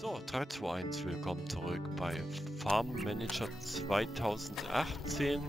So, 3, 2, 1, willkommen zurück bei Farm Manager 2018.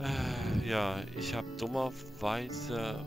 Äh, ja, ich habe dummerweise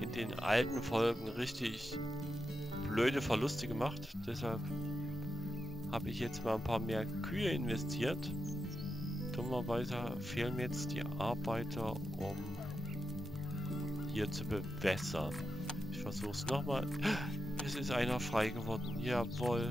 in den alten Folgen richtig blöde Verluste gemacht. Deshalb habe ich jetzt mal ein paar mehr Kühe investiert. Dummerweise fehlen mir jetzt die Arbeiter, um hier zu bewässern. Ich versuche es nochmal. Es ist einer frei geworden. Jawohl.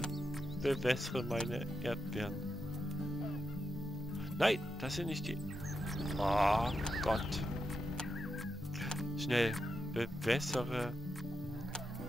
Bewässere meine Erdbeeren. Nein, das sind nicht die... Oh Gott. Schnell. Bewässere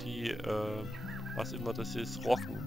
die, äh, was immer das ist, Rocken.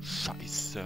Scheiße.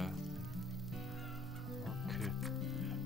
Okay.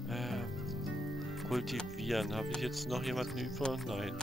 Ähm, kultivieren. Habe ich jetzt noch jemanden über? Nein.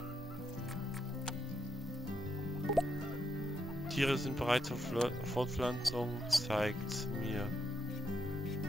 Tiere sind bereit zur Fl Fortpflanzung, zeigt mir.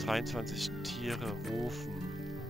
23 Tiere rufen.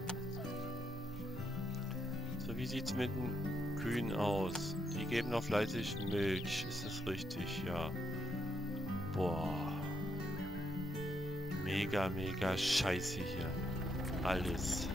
So, wie sieht's mit den Kühen aus? Die geben noch fleißig Milch, ist das richtig? Ja. Boah. Mega, mega scheiße hier. Alles.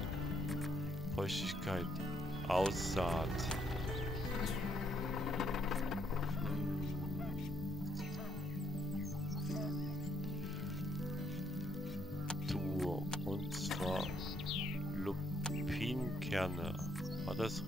Feuchtigkeit. Aussaat.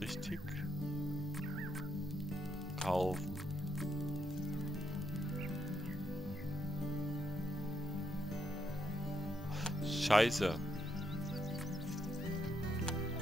Richtig? Kaufen. Scheiße.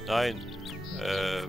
Nein. Äh,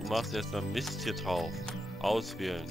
du machst erstmal Mist hier drauf. Auswählen.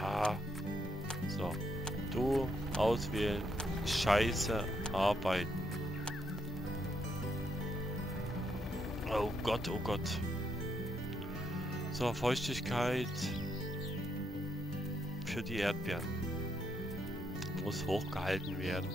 Ha. So. Du auswählen. Scheiße arbeiten. Oh Gott, oh Gott. So, Feuchtigkeit für die Erdbeeren. Muss hochgehalten werden.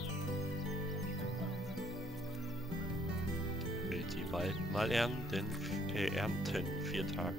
Will die bald mal ernten, äh, ernten. Vier Tage.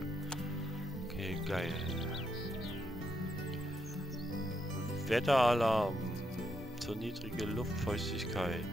Okay, geil. Wetteralarm. Zu niedrige Luftfeuchtigkeit.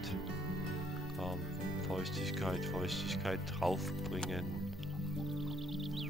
Komm, Feuchtigkeit, Feuchtigkeit draufbringen.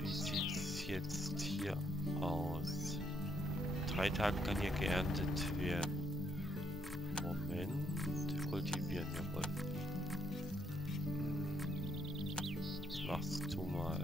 Wie sieht's jetzt hier aus? Drei Tage kann hier geerntet werden. Moment. Kultivieren, jawohl. Machst du mal.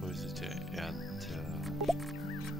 Größe der Ernte.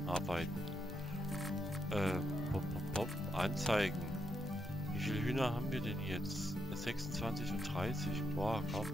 Arbeiten. Äh, pop, pop, pop. Anzeigen. Wie viele Hühner haben wir denn jetzt? 26 und 30. Boah, komm.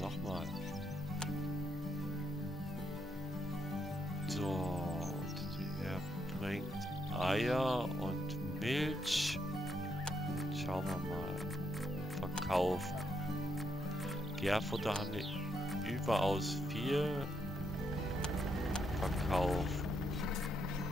Nochmal. So. Er bringt Eier und Milch. Schauen wir mal. Verkaufen. Gärfutter haben wir überaus viel. Verkaufen.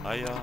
Eier.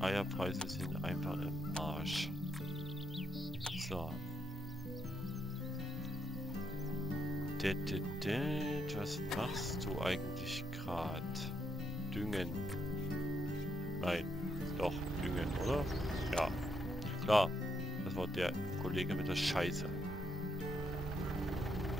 Eierpreise sind einfach im Arsch. So. Was machst du eigentlich gerade? Düngen. Nein. Doch, düngen, oder? Ja. Klar. Das war der Kollege mit der Scheiße.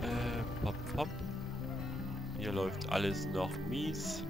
Äh, pop, pop. Hier läuft alles noch mies.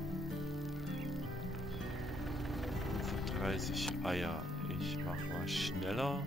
35 Eier. Ich mach mal schneller.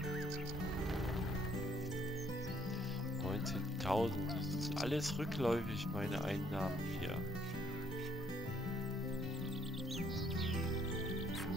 19.000. Das ist alles rückläufig, meine Einnahmen hier.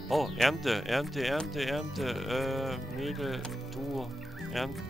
Oh, Ernte, Ernte, Ernte, Ernte. Äh, Mädel, du, Ernten,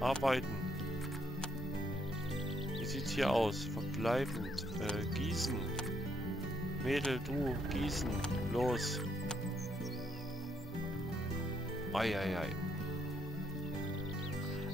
arbeiten. Wie sieht's hier aus? Verbleibend, äh, gießen. Mädel, du, gießen. Los. Eieiei.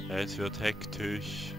Es wird hektisch.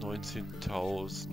19.000.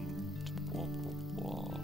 Boah, boah, boah.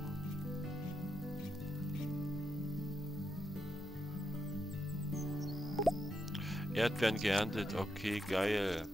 Erdbeeren geerntet. Okay, geil.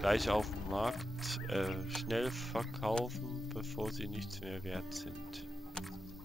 Gleich auf dem Markt. Äh, schnell verkaufen, bevor sie nichts mehr wert sind.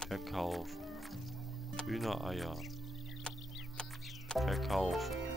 Verkaufen. Hühnereier. Verkaufen.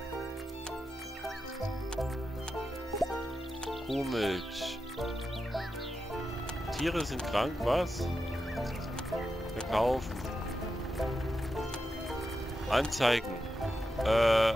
Kuhmilch. Tiere sind krank, was? Verkaufen. Anzeigen. Äh,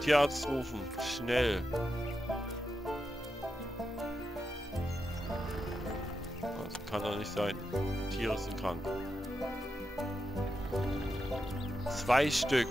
Tierarzt rufen. Schnell. Das kann doch nicht sein. Tiere sind krank. Zwei Stück.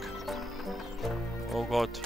Oh Gott.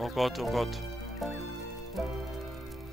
Oh Gott, oh Gott.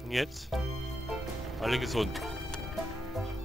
Und jetzt? Alle gesund.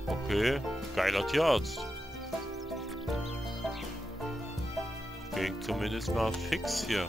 Okay, geiler Tierarzt. Ging zumindest mal fix hier.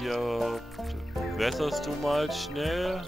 Hier wässerst du mal schnell.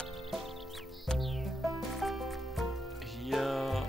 Hier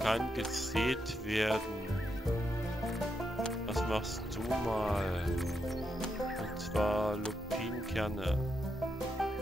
kann gesät werden. Was machst du mal? Zwar Lupinkerne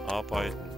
arbeiten.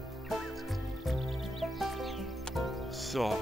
So.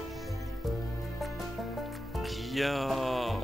Hier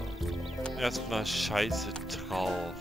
erstmal Scheiße drauf.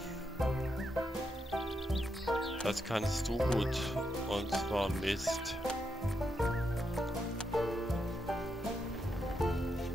Das kannst du gut. Und zwar Mist.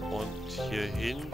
Und hier hinten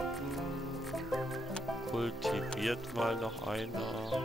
kultiviert mal noch einer.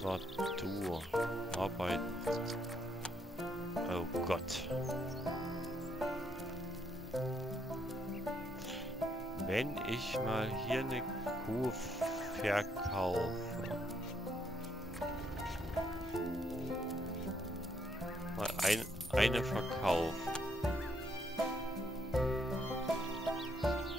Du. Arbeiten. Oh Gott. Wenn ich mal hier eine Kuh verkaufe. Mal ein, eine verkaufen.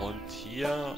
Und hier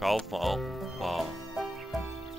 verkaufen auch ein paar.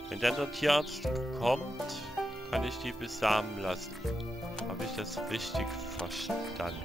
Wenn dann der Tierarzt kommt, kann ich die besamen lassen. Habe ich das richtig verstanden?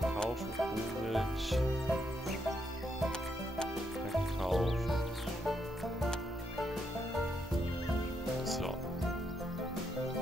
Kaufen Kuhmilch. Verkaufen. So.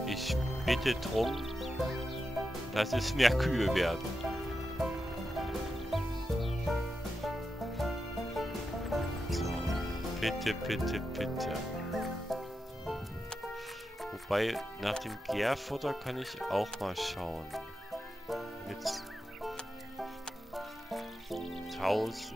Ich bitte drum, dass es mehr Kühe werden. Bitte, bitte, bitte. Wobei, nach dem Gärfutter kann ich auch mal schauen. Mit 1000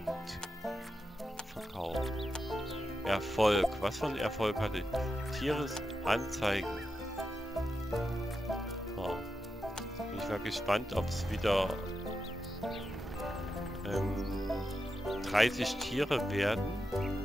Verkauf. Erfolg. Was für ein Erfolg hatte ich? Tieres anzeigen. Oh. Ich war gespannt, ob es wieder ähm, 30 Tiere werden.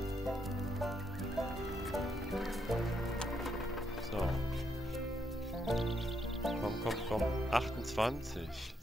28.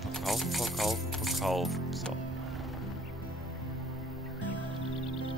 Verkaufen, verkaufen, verkaufen. So.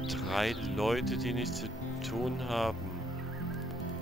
Drei Leute, die nichts zu tun haben.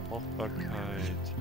Brauchbarkeit.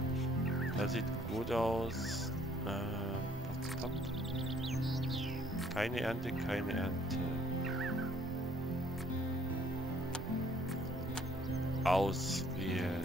Das sieht gut aus. Äh, keine Ernte, keine Ernte. Auswählen.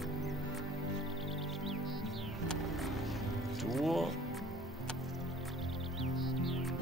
Du.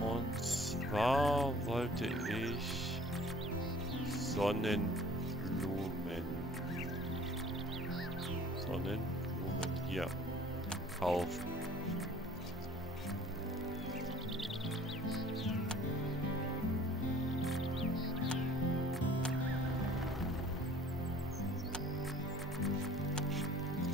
Und zwar wollte ich Sonnenblumen. Sonnenblumen hier kaufen.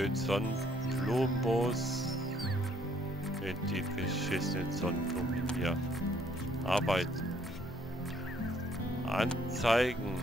Blöd Sonnenblumenbos. Mit die beschissenen Sonnenblumen hier. Arbeiten. Anzeigen.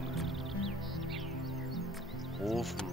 Rufen.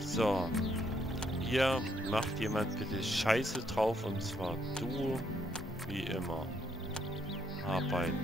So. Hier macht jemand bitte Scheiße drauf und zwar du, wie immer. Arbeiten.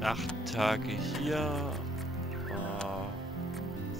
Acht Tage hier.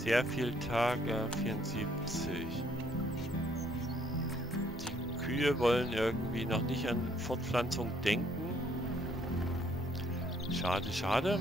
Sehr viele Tage, 74. Die Kühe wollen irgendwie noch nicht an Fortpflanzung denken. Schade, schade.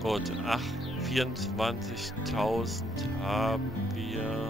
Gut, ach, 24.000 haben wir.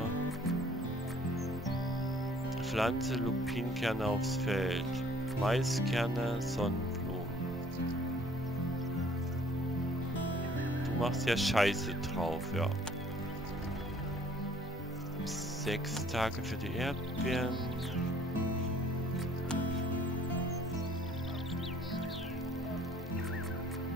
Pflanze Lupinkerne aufs Feld. Maiskerne, Sonnenblumen. Machst ja Scheiße drauf, ja. Sechs Tage für die Erdbeeren.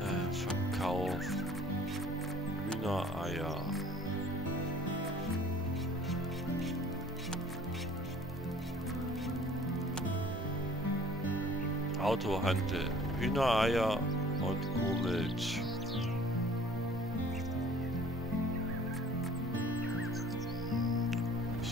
Äh, Verkauf. Hühnereier. Autohandel, Hühnereier und Kuhmilch.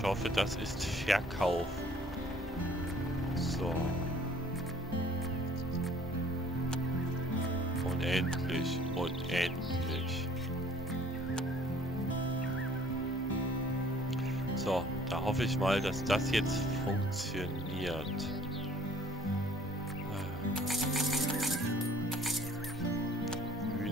Ich hoffe, das ist Verkauf. So. Unendlich, unendlich. So, da hoffe ich mal, dass das jetzt funktioniert.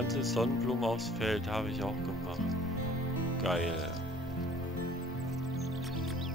Pflanze Sonnenblumen aufs Feld habe ich auch gemacht. Geil.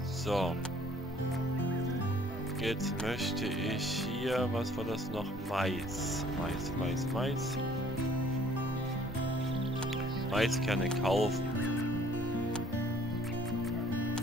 So. Jetzt möchte ich hier, was war das noch? Mais. Mais, Mais, Mais. Maiskerne kaufen.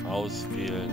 Auswählen.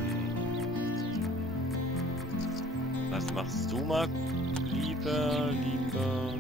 Was machst du, Marc? Liebe, Liebe,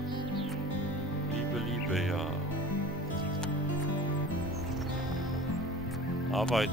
Liebe, ja. Arbeiten.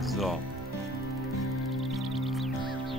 So.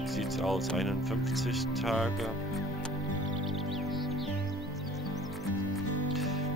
Sieht's aus, 51 Tage.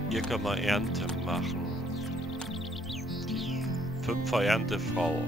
Hier kann man Ernte machen. Die Fünfer Erntefrau.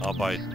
Arbeiten.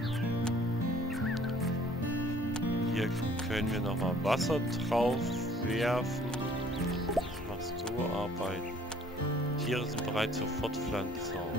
Hier können wir nochmal Wasser drauf werfen. Was machst du? Arbeiten. Tiere sind bereit zur Fortpflanzung.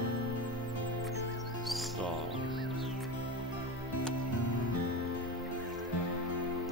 So.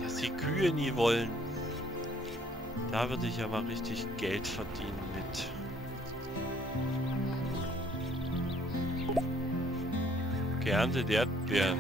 Dass die Kühe nie wollen. Da würde ich ja mal richtig Geld verdienen mit. Geerntet Erdbeeren.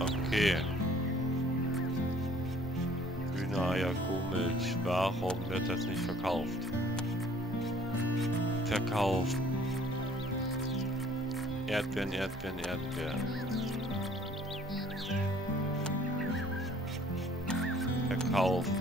Okay. Hühnereier, Kuhmilch. Warum wird das nicht verkauft? Verkauft. Erdbeeren, Erdbeeren, Erdbeeren. Verkaufen.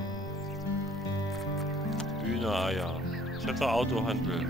Hühnereier. Ich hatte Autohandel.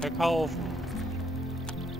Verkaufen.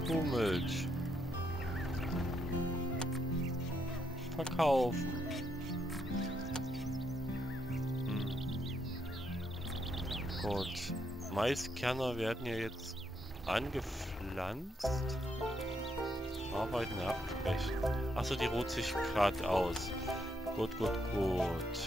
Kuhmilch. Verkaufen. Hm. Gut. Maiskerner werden ja jetzt angepflanzt. Arbeiten abbrechen. Achso, die ruht sich gerade aus. Gut, gut, gut.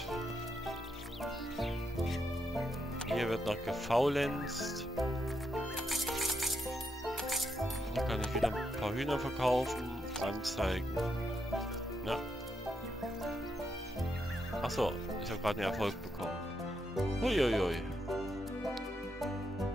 Hier wird noch gefaulenzt. Hier kann ich wieder ein paar Hühner verkaufen. Anzeigen. Ja. Achso, ich habe gerade einen Erfolg bekommen. Uiuiui.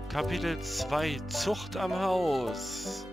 Kapitel 2 Zucht am Haus.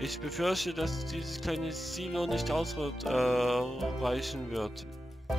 Ich befürchte, dass dieses kleine Silo nicht ausreichen äh, wird.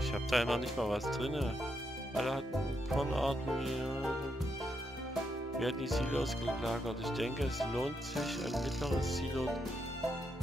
Ich habe da immer nicht mal was drin. Alle hatten Kornarten wie... Wir hatten die Silos gelagert. Ich denke, es lohnt sich, ein mittleres Silo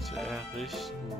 zu errichten.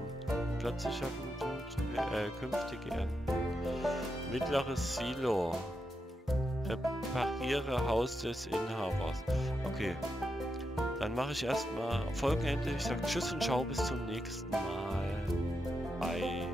Platz schaffen und äh, künftige Ernten. Mittleres Silo. Repariere Haus des Inhabers. Okay. Dann mache ich erstmal Folgenende. Ich sage Tschüss und Ciao bis zum nächsten Mal bei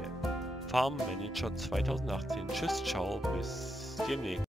Farm Manager 2018. Tschüss, ciao, bis demnächst.